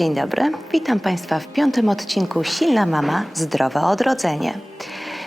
Dzień dobry, witam Państwa w piątym odcinku Silna Mama, Zdrowe Odrodzenie.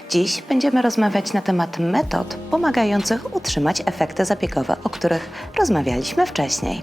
Dziś będziemy rozmawiać na temat metod pomagających utrzymać efekty zabiegowe, o których rozmawialiśmy wcześniej.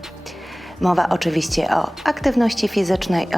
Mowa oczywiście o aktywności fizycznej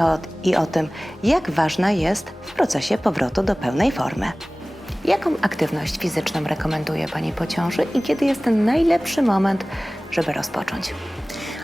i o tym, jak ważna jest w procesie powrotu do pełnej formy. Jaką aktywność fizyczną rekomenduje Pani po ciąży i kiedy jest ten najlepszy moment, żeby rozpocząć?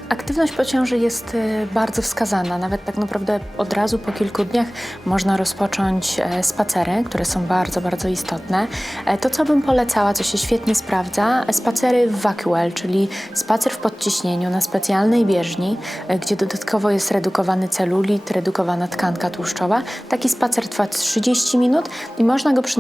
Aktywność po ciąży jest e, bardzo wskazana. Nawet tak naprawdę od razu po kilku dniach można rozpocząć e, spacery, które są bardzo, bardzo istotne. E, To, co bym polecała, co się świetnie sprawdza, e, spacery w vacuel, czyli spacer w podciśnieniu na specjalnej bieżni, gdzie dodatkowo jest redukowany celulit, redukowana tkanka tłuszczowa. Taki spacer trwa 30 minut i można go przy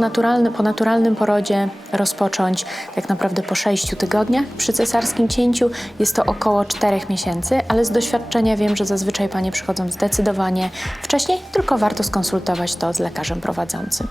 po naturalnym porodzie rozpocząć tak naprawdę po 6 tygodniach. Przy cesarskim cięciu jest to około 4 miesięcy, ale z doświadczenia wiem, że zazwyczaj panie przychodzą zdecydowanie wcześniej, tylko warto skonsultować to z lekarzem prowadzącym.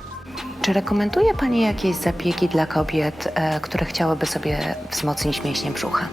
Czy rekomenduje Pani jakieś zabiegi dla kobiet, e, które chciałyby sobie wzmocnić mięśnie brzucha?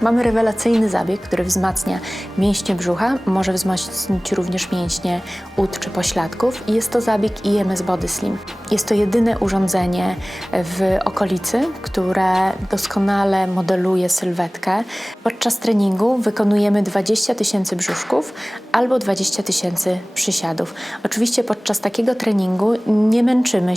Mamy rewelacyjny zabieg, który wzmacnia mięśnie brzucha, może wzmocnić również mięśnie ud czy pośladków jest to zabieg IMS Body Slim. Jest to jedyne urządzenie w okolicy, które doskonale modeluje sylwetkę. Podczas treningu wykonujemy 20 tysięcy brzuszków albo 20 tysięcy przysiadów. Oczywiście podczas takiego treningu nie męczymy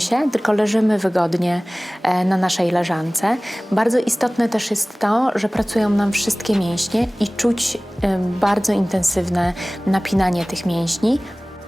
się, tylko leżymy wygodnie e, na naszej leżance. Bardzo istotne też jest to, że pracują nam wszystkie mięśnie i czuć e, bardzo intensywne napinanie tych mięśni.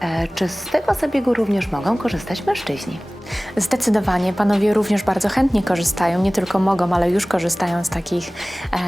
E, Czy z tego zabiegu również mogą korzystać mężczyźni? Zdecydowanie panowie również bardzo chętnie korzystają, nie tylko mogą, ale już korzystają z takich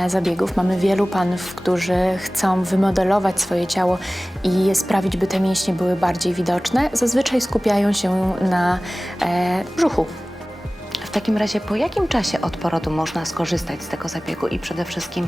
e, zabiegów. Mamy wielu panów, którzy chcą wymodelować swoje ciało i sprawić, by te mięśnie były bardziej widoczne. Zazwyczaj skupiają się na e, brzuchu. W takim razie po jakim czasie od porodu można skorzystać z tego zabiegu i przede wszystkim,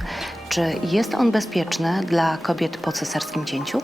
czy jest on bezpieczny dla kobiet po cesarskim cięciu?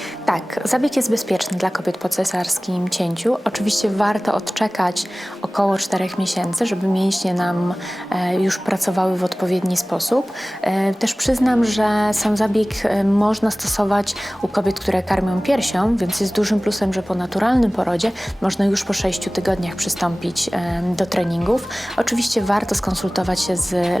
Tak, zabieg jest bezpieczny dla kobiet po cesarskim cięciu. Oczywiście warto odczekać około 4 miesięcy, żeby mięśnie nam e, już pracowały w odpowiedni sposób. E, też przyznam, że sam zabieg e, można stosować u kobiet, które karmią piersią, więc jest dużym plusem, że po naturalnym porodzie można już po 6 tygodniach przystąpić do treningów. Oczywiście warto skonsultować się z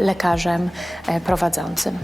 lekarzem prowadzącym.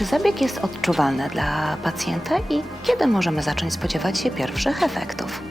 Czy zabieg jest odczuwalny dla pacjenta i kiedy możemy zacząć spodziewać się pierwszych efektów?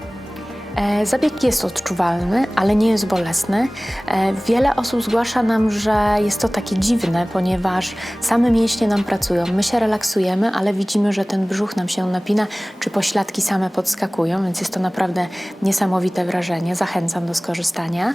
E, Zabieg jest odczuwalny, ale nie jest bolesny. E, Wiele osób zgłasza nam, że jest to takie dziwne, ponieważ same mięśnie nam pracują, my się relaksujemy, ale widzimy, że ten brzuch nam się napina, czy pośladki same podskakują, więc jest to naprawdę niesamowite wrażenie. Zachęcam do skorzystania.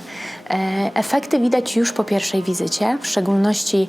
E, Efekty widać już po pierwszej wizycie, w szczególności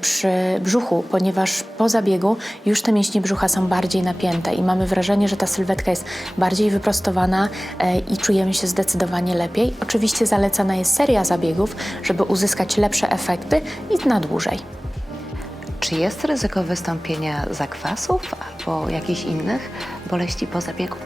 przy brzuchu, ponieważ po zabiegu już te mięśnie brzucha są bardziej napięte i mamy wrażenie, że ta sylwetka jest bardziej wyprostowana i czujemy się zdecydowanie lepiej. Oczywiście zalecana jest seria zabiegów, żeby uzyskać lepsze efekty i na dłużej. Czy jest ryzyko wystąpienia zakwasów albo jakichś innych boleści po zabiegu?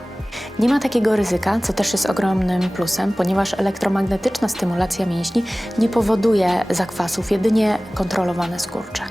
Nie ma takiego ryzyka, co też jest ogromnym plusem, ponieważ elektromagnetyczna stymulacja mięśni nie powoduje zakwasów, jedynie kontrolowane skurcze.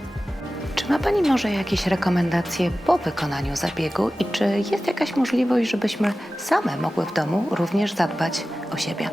Ma Pani może jakieś rekomendacje po wykonaniu zabiegu i czy jest jakaś możliwość, żebyśmy same mogły w domu również zadbać o siebie?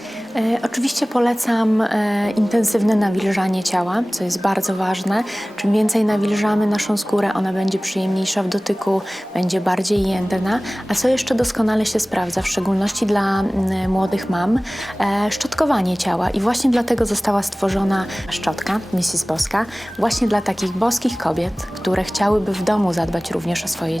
E, Oczywiście polecam e, intensywne nawilżanie ciała, co jest bardzo ważne. Czym więcej nawilżamy naszą skórę, ona będzie przyjemniejsza w dotyku, będzie bardziej jędrna. A co jeszcze doskonale się sprawdza, w szczególności dla mm, młodych mam, e, szczotkowanie ciała. I właśnie dlatego została stworzona szczotka Mrs. Boska, właśnie dla takich boskich kobiet, które chciałyby w domu zadbać również o swoje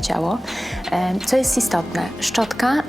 ciało. Co jest istotne, szczotka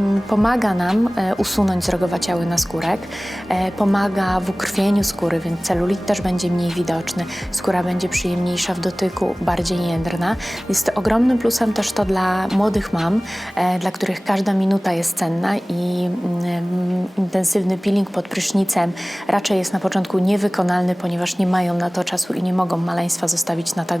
pomaga nam usunąć zrogowaciały naskórek, e, pomaga w ukrwieniu skóry, więc celulit też będzie mniej widoczny, skóra będzie przyjemniejsza w dotyku, bardziej jędrna. Jest ogromnym plusem też to dla młodych mam, e, dla których każda minuta jest cenna i mm, intensywny peeling pod prysznicem raczej jest na początku niewykonalny, ponieważ nie mają na to czasu i nie mogą maleństwa zostawić na tak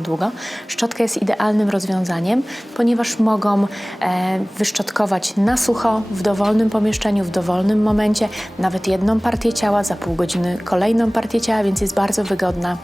długo. Szczotka jest idealnym rozwiązaniem, ponieważ mogą e, wyszczotkować na sucho, w dowolnym pomieszczeniu, w dowolnym momencie, nawet jedną partię ciała, za pół godziny kolejną partię ciała, więc jest bardzo wygodna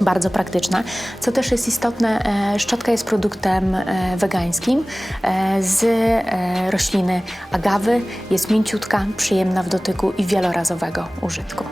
bardzo praktyczna. Co też jest istotne, e, szczotka jest produktem e, wegańskim e, z rośliny agawy. Jest mięciutka, przyjemna w dotyku i wielorazowego użytku.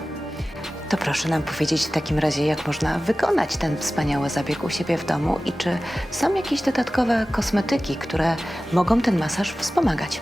To proszę nam powiedzieć w takim razie, jak można wykonać ten wspaniały zabieg u siebie w domu i czy są jakieś dodatkowe kosmetyki, które mogą ten masaż wspomagać.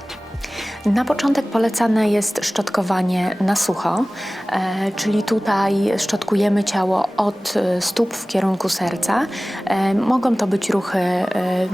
Na początek polecane jest szczotkowanie na sucho, e, czyli tutaj szczotkujemy ciało od e, stóp w kierunku serca. E, mogą to być ruchy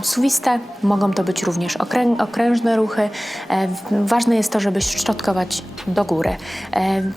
suwiste, mogą to być również okrę, okrężne ruchy. Ważne jest to, żeby szczotkować do góry.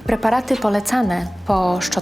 Preparaty polecane po szczotkowaniu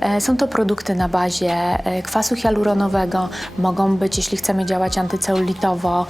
e, są to produkty na bazie e, kwasu hialuronowego, mogą być, jeśli chcemy działać antycelulitowo,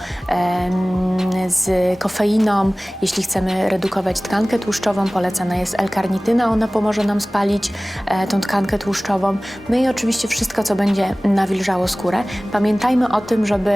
z kofeiną. Jeśli chcemy redukować tkankę tłuszczową, polecana jest L-karnityna, ona pomoże nam spalić e, tą tkankę tłuszczową. No i oczywiście wszystko, co będzie nawilżało skórę. Pamiętajmy o tym, żeby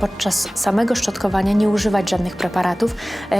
podczas samego szczotkowania nie używać żadnych preparatów,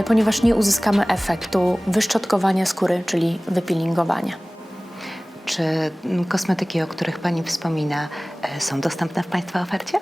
ponieważ nie uzyskamy efektu wyszczotkowania skóry, czyli wypeelingowania. Czy kosmetyki, o których Pani wspomina, e, są dostępne w Państwa ofercie?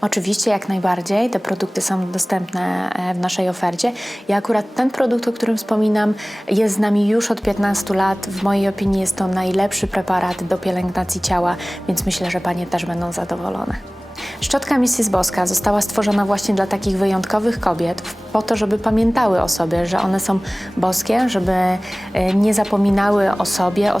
Oczywiście, jak najbardziej. Te produkty są dostępne e, w naszej ofercie. I akurat ten produkt, o którym wspominam, jest z nami już od 15 lat. W mojej opinii jest to najlepszy preparat do pielęgnacji ciała, więc myślę, że panie też będą zadowolone. Szczotka Mrs. Boska została stworzona właśnie dla takich wyjątkowych kobiet, po to, żeby pamiętały o sobie, że one są boskie, żeby e, nie zapominały o sobie, o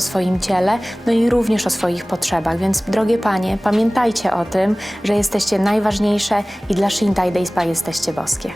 swoim ciele, no i również o swoich potrzebach. Więc, drogie panie, pamiętajcie o tym, że jesteście najważniejsze i dla Shintai Day Spa jesteście boskie.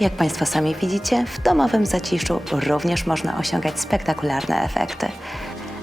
Jak Państwo sami widzicie, w domowym zaciszu również można osiągać spektakularne efekty.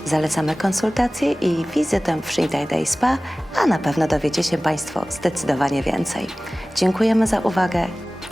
Zalecamy konsultacje i wizytę w Shintai Day Spa, a na pewno dowiecie się Państwo zdecydowanie więcej. Dziękujemy za uwagę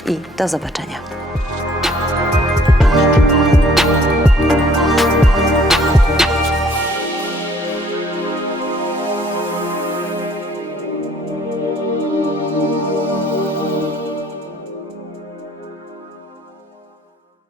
i do zobaczenia.